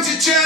Gittikçe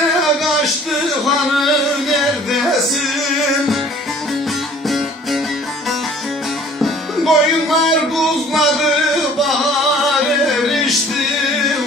kaçtı hanı neredesin? Boyunlar buzladı bahar erişti.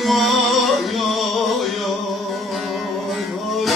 Oy oy oy oy.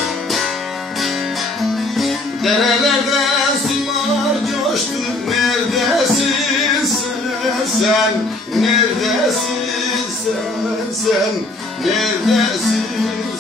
Derelerden sular coştu Neredesin? Sen Neredesin sen, sen Neredesin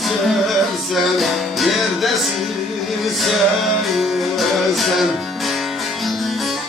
sen, sen Neredesin sen, sen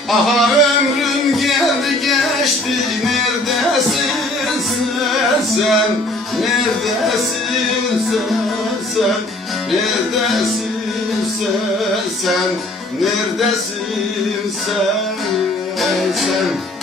Aha ömrüm geldi geçti. Neredesin sen, sen Neredesin sen, sen Neredesin sen, sen? Neredesin sen, sen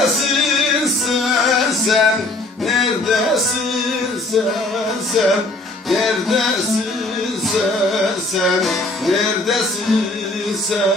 Neredesin sen sen? Neredesin sen sen? Neredesin sen sen? Neredesin sen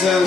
sen?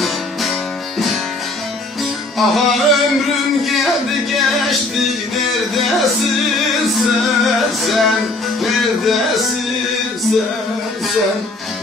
Aha ömrüm geldi geçti. Neredesin sen sen? Neredesin sen sen?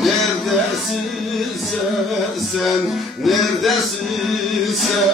Neredesin sen sen? Neredesin sen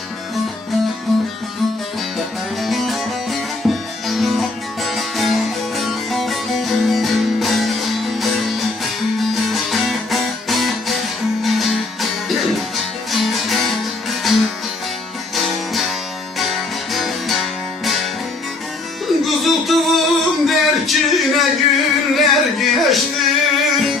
geçti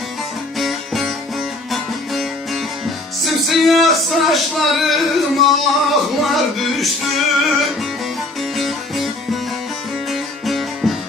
Simsiyah saçlarım ahlar düştü.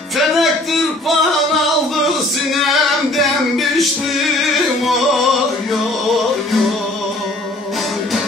Felek tırpan aldı sinemden biçtim. Oy oy oy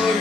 oy.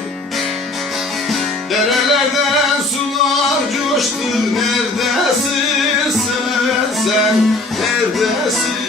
Derelerden sular coştu. Neredesin sen? Sen Neredesin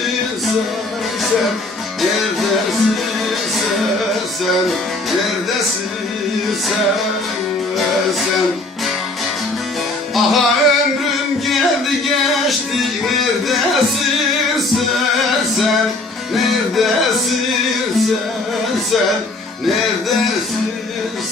sen Aha ömrüm geldi geçti. Neredesin sen? Sen Neredesin sen? Sen Neredesin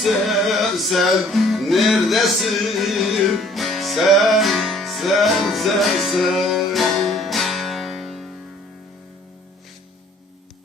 sen? Sen Neredesin sen sen sen sen